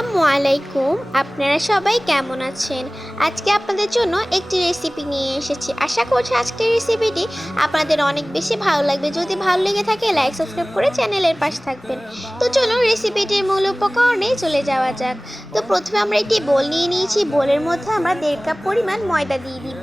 আসসালামু আলাইকুম। আপনারা সবাই কেমন আছেন? আজকে আপনাদের জন্য একটি রেসিপি নিয়ে এসেছি। আশা করছি আজকের রেসিপিটি আপনাদের অনেক বেশি ভালো লাগবে। যদি ভালো লেগে থাকে লাইক সাবস্ক্রাইব করে চ্যানেলের পাশে থাকবেন। তো চলো রেসিপিটির মূল উপকরণে চলে যাওয়া যাক। তো প্রথমে আমরা একটি বোল নিয়ে নিয়েছি। বোলের মধ্যে আমরা দেড় কাপ পরিমাণ ময়দা দিয়ে দিব।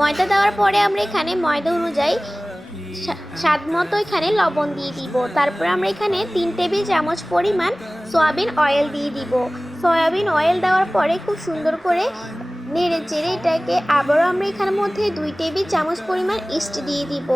ময়দা দেওয়ার পরে আমরা এখানে ময়দা অনুযায়ী স্বাদ মতো এখানে লবণ দিয়ে দিব। তারপরে আমরা এখানে তিন টেবিল চামচ পরিমাণ সয়াবিন অয়েল দিয়ে দিব। সয়াবিন অয়েল দেওয়ার পরে খুব সুন্দর করে নেড়ে চেড়ে এটাকে আবারও আমরা এখানের মধ্যে দুই টেবিল চামচ পরিমাণ ইস্ট দিয়ে দিব।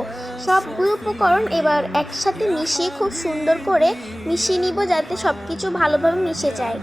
সবগুলো উপকরণ এবার একসাথে মিশিয়ে খুব সুন্দর করে মিশিয়ে নিব যাতে সব কিছু ভালোভাবে মিশে যায়।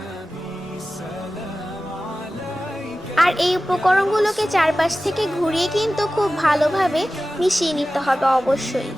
আর এই উপকরণগুলোকে চারপাশ থেকে ঘুরিয়ে কিন্তু খুব ভালোভাবে মিশিয়ে নিতে হবে অবশ্যই।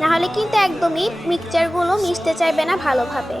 নাহলে কিন্তু একদমই মিক্সচারগুলো মিশতে চাইবে না ভালোভাবে।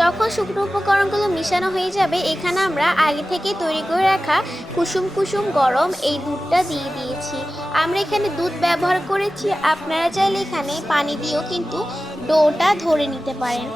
যখন শুকনো উপকরণগুলো মিশানো হয়ে যাবে, এখানে আমরা আগে থেকে তৈরি করে রাখা কুসুম কুসুম গরম এই দুধটা দিয়ে দিয়েছি। আমরা এখানে দুধ ব্যবহার করেছি, আপনারা চাইলে এখানে পানি দিয়েও কিন্তু ডোটা ধরে নিতে পারেন।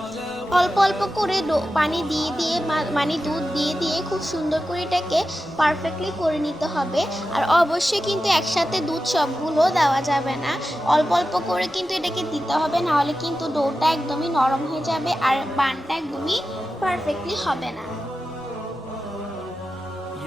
অল্প অল্প করে ডো- পানি দিয়ে দিয়ে মা- মানে দুধ দিয়ে দিয়ে খুব সুন্দর করে এটাকে পারফেক্টলি করে নিতে হবে আর অবশ্যই কিন্তু একসাথে দুধ সবগুলো দেওয়া যাবে না অল্প অল্প করে কিন্তু এটাকে দিতে হবে নাহলে কিন্তু ডোটা একদমই নরম হয়ে যাবে আর বানটা একদমই পারফেক্টলি হবে না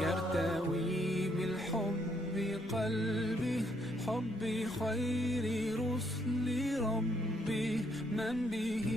يرتوي بالحب قلبي حبي خير رسل ربي من به أبصرت دربي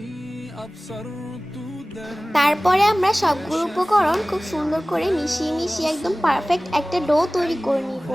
তারপরে আমরা সবগুলো উপকরণ খুব সুন্দর করে মিশিয়ে মিশিয়ে একদম পারফেক্ট একটা ডো তৈরি করে নিব।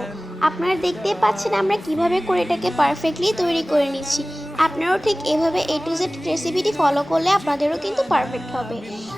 আপনারা দেখতেই পাচ্ছেন আমরা কীভাবে করে এটাকে পারফেক্টলি তৈরি করে নিচ্ছি। আপনারাও ঠিক এভাবে এ টু জেড রেসিপিটি ফলো করলে আপনাদেরও কিন্তু পারফেক্ট হবে।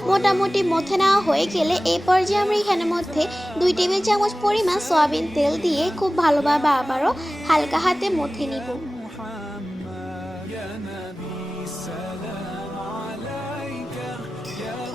মোটামুটি মথে নেওয়া হয়ে গেলে এই পর্যায়ে আমরা এখানে মধ্যে দুই টেবিল চামচ পরিমাণ সয়াবিন তেল দিয়ে খুব ভালোভাবে আবারও হালকা হাতে মথে নিব।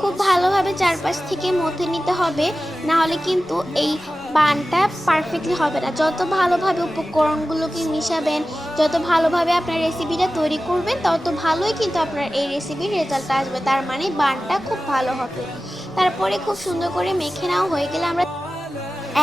খুব ভালোভাবে চারপাশ থেকে মথে নিতে হবে না হলে কিন্তু এই বানটা পারফেক্টলি হবে না। যত ভালোভাবে উপকরণগুলোকে মিশাবেন, যত ভালোভাবে আপনার রেসিপিটা তৈরি করবেন, তত ভালোই কিন্তু আপনার এই রেসিপির রেজাল্ট আসবে। তার মানে বানটা খুব ভালো হবে। তারপরে খুব সুন্দর করে মেখে নেওয়া হয়ে গেলে আমরা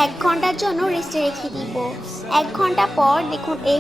এক ঘণ্টার জন্য রেস্টে রেখে দিব। এক ঘণ্টা পর দেখুন এই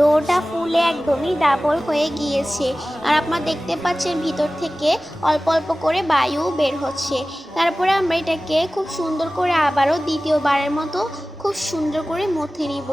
ডোটা ফুলে একদমই ডাবল হয়ে গিয়েছে। আর আপনারা দেখতে পাচ্ছেন ভিতর থেকে অল্প অল্প করে বায়ু বের হচ্ছে। তারপরে আমরা এটাকে খুব সুন্দর করে আবারও দ্বিতীয়বারের মতো খুব সুন্দর করে মথে নিব।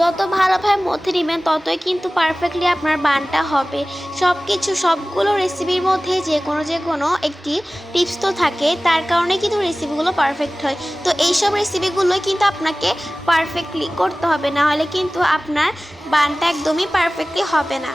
যত ভালোভাবে মধ্যে নেবেন, ততই কিন্তু পারফেক্টলি আপনার বানটা হবে। সব কিছু সবগুলো রেসিপির মধ্যে যে কোনো যে কোনো একটি টিপস তো থাকে, তার কারণে কিন্তু রেসিপিগুলো পারফেক্ট হয়। তো এইসব রেসিপিগুলোই কিন্তু আপনাকে পারফেক্টলি করতে হবে না হলে কিন্তু আপনার বানটা একদমই পারফেক্টলি হবে না।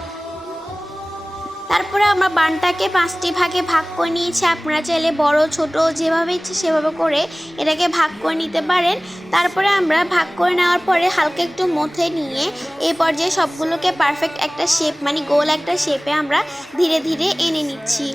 তারপরে আমরা বানটাকে পাঁচটি ভাগে ভাগ করে নিয়েছি। আপনারা চাইলে বড়, ছোট, যেভাবে ইচ্ছে সেভাবে করে এটাকে ভাগ করে নিতে পারেন। তারপরে আমরা ভাগ করে নেওয়ার পরে হালকা একটু মথে নিয়ে এই পর্যায়ে সবগুলোকে পারফেক্ট একটা শেপ মানে গোল একটা শেপে আমরা ধীরে ধীরে এনে নিচ্ছি।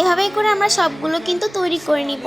এভাবেই করে আমরা সবগুলো কিন্তু তৈরি করে নিব।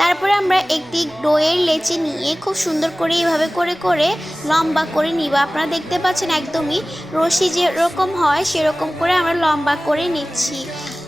তারপরে আমরা একটি ডোয়ের লেচে নিয়ে খুব সুন্দর করে এভাবে করে করে লম্বা করে নিব। আপনারা দেখতে পাচ্ছেন একদমই রশি যেরকম হয় সেরকম করে আমরা লম্বা করে নিচ্ছি।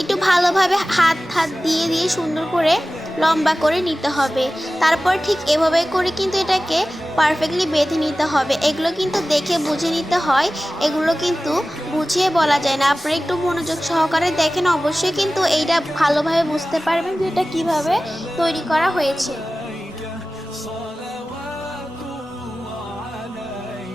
একটু ভালোভাবে হাত হাত দিয়ে দিয়ে সুন্দর করে লম্বা করে নিতে হবে। তারপর ঠিক এভাবে করে কিন্তু এটাকে পারফেক্টলি বেঁধে নিতে হবে। এগুলো কিন্তু দেখে বুঝে নিতে হয়। এগুলো কিন্তু বুঝিয়ে বলা যায় না। আপনারা একটু মনোযোগ সহকারে দেখেন। অবশ্যই কিন্তু এইটা ভালোভাবে বুঝতে পারবেন যে এটা কীভাবে তৈরি করা হয়েছে।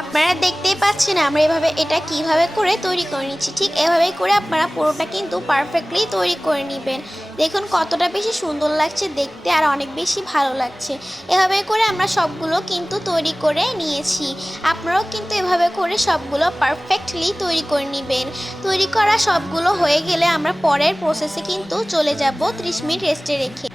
আপনারা দেখতেই পাচ্ছেন, আমরা এভাবে এটা কীভাবে করে তৈরি করে নিচ্ছি, ঠিক এভাবেই করে আপনারা পুরোটা কিন্তু পারফেক্টলি তৈরি করে নেবেন। দেখুন কতটা বেশি সুন্দর লাগছে দেখতে আর অনেক বেশি ভালো লাগছে। এভাবে করে আমরা সবগুলো কিন্তু তৈরি করে নিয়েছি। আপনারাও কিন্তু এভাবে করে সবগুলো পারফেক্টলি তৈরি করে নেবেন। তৈরি করা সবগুলো হয়ে গেলে আমরা পরের প্রসেসে কিন্তু চলে যাব 30 মিনিট রেস্টে রেখে।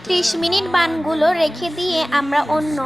30 মিনিট বানগুলো রেখে দিয়ে আমরা অন্য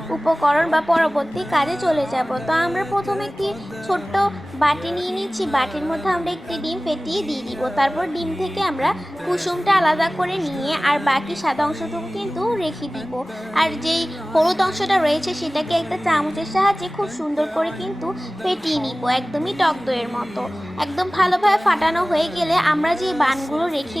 উপকরণ বা পরবর্তী কাজে চলে যাব। তো আমরা প্রথমে একটি ছোট্ট বাটি নিয়ে নিচ্ছি, বাটির মধ্যে আমরা একটি ডিম ফেটিয়ে দিয়ে দিব। তারপর ডিম থেকে আমরা কুসুমটা আলাদা করে নিয়ে আর বাকি সাদা অংশটুকু কিন্তু রেখে দিব। আর যেই হলুদ অংশটা রয়েছে সেটাকে একটা চামচের সাহায্যে খুব সুন্দর করে কিন্তু ফেটিয়ে নিব, একদমই টক দইয়ের মতো। একদম ভালোভাবে ফাটানো হয়ে গেলে আমরা যে বানগুলো রেখে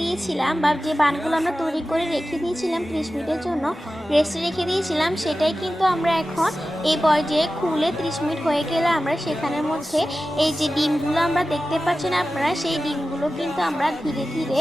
দিয়েছিলাম বা যে বানগুলো আমরা তৈরি করে রেখে দিয়েছিলাম ত্রিশ মিনিটের জন্য, রেস্টে রেখে দিয়েছিলাম, সেটাই কিন্তু আমরা এখন এই পর্যায়ে খুলে ত্রিশ মিনিট হয়ে গেলে আমরা সেখানের মধ্যে এই যে ডিমগুলো আমরা দেখতে পাচ্ছেন আপনারা, সেই ডিমগুলো কিন্তু আমরা ধীরে ধীরে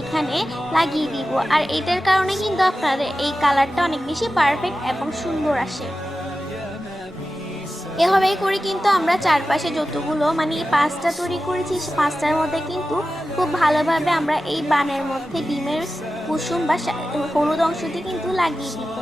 এখানে লাগিয়ে দিব। আর এটার কারণে কিন্তু আপনাদের এই কালারটা অনেক বেশি পারফেক্ট এবং সুন্দর আসে। এভাবেই করে কিন্তু আমরা চারপাশে যতগুলো মানে পাঁচটা তৈরি করেছি পাঁচটার মধ্যে কিন্তু খুব ভালোভাবে আমরা এই বানের মধ্যে ডিমের কুসুম বা হলুদ অংশটি কিন্তু লাগিয়ে দিব।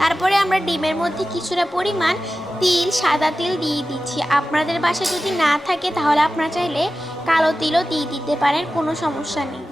তারপরে আমরা ডিমের মধ্যে কিছুটা পরিমাণ তিল, সাদা তিল দিয়ে দিচ্ছি। আপনাদের পাশে যদি না থাকে, তাহলে আপনারা চাইলে কালো তিলও দিয়ে দিতে পারেন, কোনো সমস্যা নেই।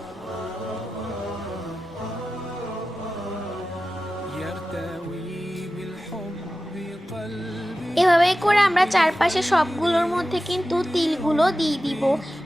এভাবে করে আমরা চারপাশে সবগুলোর মধ্যে কিন্তু তিলগুলো দিয়ে দিব।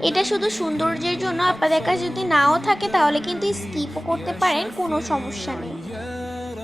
এটা শুধু সৌন্দর্যের জন্য, আপনাদের কাছে যদি নাও থাকে, তাহলে কিন্তু স্কিপও করতে পারেন, কোনো সমস্যা নেই।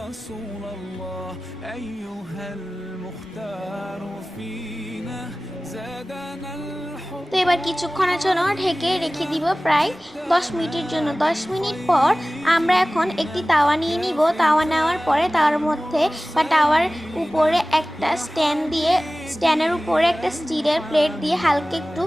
رسول الله أيها المختار فينا زادنا الحب তো এবার কিছুক্ষণের জন্য ঢেকে রেখে দিব প্রায় দশ মিনিটের জন্য দশ মিনিট পর আমরা এখন একটি তাওয়া নিয়ে নিব তাওয়া নেওয়ার পরে তাওয়ার মধ্যে বা তাওয়ার উপরে একটা স্ট্যান্ড দিয়ে স্ট্যান্ডের উপরে একটা স্টিলের প্লেট দিয়ে হালকা একটু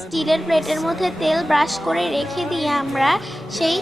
স্টিলের প্লেটের মধ্যে তেল ব্রাশ করে রেখে দিয়ে আমরা সেই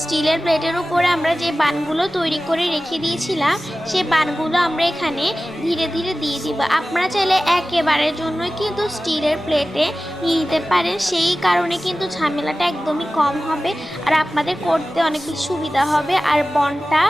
স্টিলের প্লেটের উপরে আমরা যে বানগুলো তৈরি করে রেখে দিয়েছিলাম সেই বানগুলো আমরা এখানে ধীরে ধীরে দিয়ে দিব। আপনারা চাইলে একেবারের জন্যই কিন্তু স্টিলের প্লেটে নিয়ে নিতে পারেন, সেই কারণে কিন্তু ঝামেলাটা একদমই কম হবে আর আপনাদের করতে অনেক সুবিধা হবে আর বনটা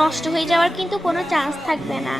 নষ্ট হয়ে যাওয়ার কিন্তু কোনো চান্স থাকবে না।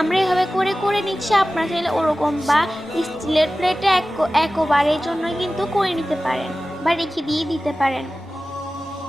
আমরা এভাবে করে করে নিচ্ছি, আপনারা চাইলে ওরকম বা স্টিলের প্লেটে এক, একবারের জন্য কিন্তু করে নিতে পারেন বা রেখে দিয়ে দিতে পারেন।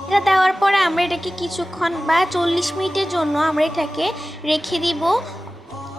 এটা দেওয়ার পরে আমরা এটাকে কিছুক্ষণ বা চল্লিশ মিনিটের জন্য আমরা এটাকে রেখে দিব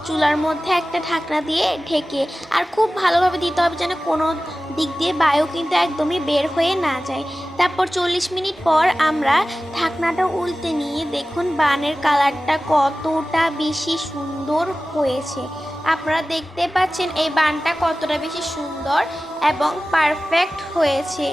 চুলার মধ্যে একটা ঢাকনা দিয়ে ঢেকে। আর খুব ভালোভাবে দিতে হবে যেন কোনো দিক দিয়ে বায়ু কিন্তু একদমই বের হয়ে না যায়। তারপর চল্লিশ মিনিট পর আমরা ঢাকনাটা উল্টে নিয়ে দেখুন বানের কালারটা কতটা বেশি সুন্দর হয়েছে। আপনারা দেখতে পাচ্ছেন এই বানটা কতটা বেশি সুন্দর এবং পারফেক্ট হয়েছে।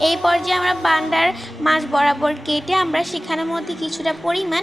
এই পর্যায়ে আমরা বান্ডার মাছ বরাবর কেটে আমরা সেখানের মধ্যে কিছুটা পরিমাণ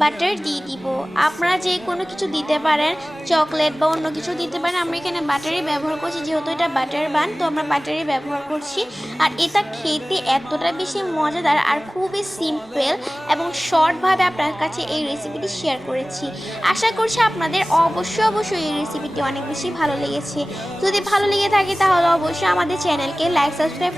বাটার দিয়ে দিব। আপনারা যে কোনো কিছু দিতে পারেন, চকলেট বা অন্য কিছু দিতে পারেন, আমরা এখানে বাটারই ব্যবহার করছি, যেহেতু এটা বাটার বান, তো আমরা বাটারই ব্যবহার করছি। আর এটা খেতে এতটা বেশি মজাদার আর খুবই সিম্পল এবং শর্টভাবে আপনার কাছে এই রেসিপিটি শেয়ার করেছি। আশা করছি আপনাদের অবশ্যই অবশ্যই এই রেসিপিটি অনেক বেশি ভালো লেগেছে। যদি ভালো লেগে থাকে তাহলে অবশ্যই আমাদের চ্যানেলকে লাইক সাবস্ক্রাইব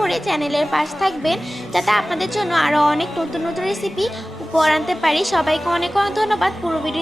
করে চ্যানেলের পাশ থাকবেন, যাতে আপনাদের জন্য আরও অনেক নতুন নতুন রেসিপি আনতে পারি। সবাইকে অনেক অনেক ধন্যবাদ পুরো ভিডিও